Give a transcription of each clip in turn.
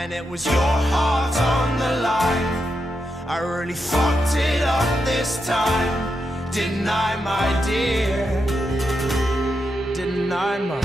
And it was your heart on the line. I really fucked it up this time. Didn't I, my dear? Didn't I, my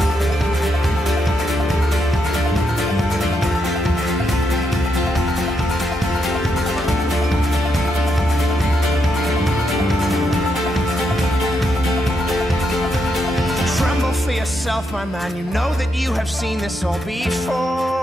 Tremble for yourself, my man. You know that you have seen this all before.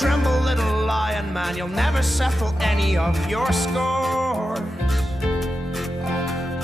Tremble, little lion man. You'll never settle any of your scores.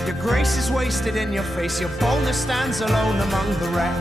Your grace is wasted in your face. Your boldness stands alone among the wreck.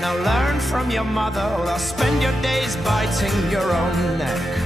Now learn from your mother, or I'll spend your days biting your own neck.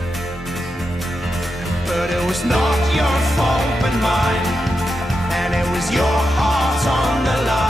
But it was not your fault but mine And it was your heart on the line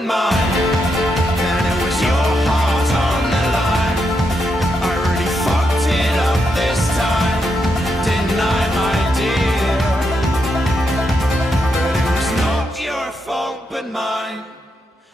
but mine And it was your heart on the line I really fucked it up this time Didn't I, my dear? But it was not your fault but mine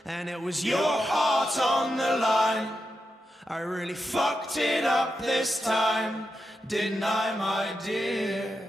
And it was your heart on the line I really fucked it up this time my dear?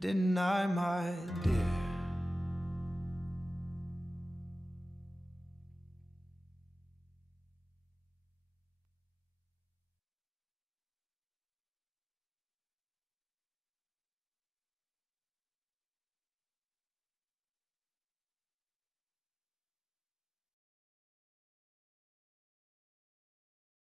Didn't I, my dear?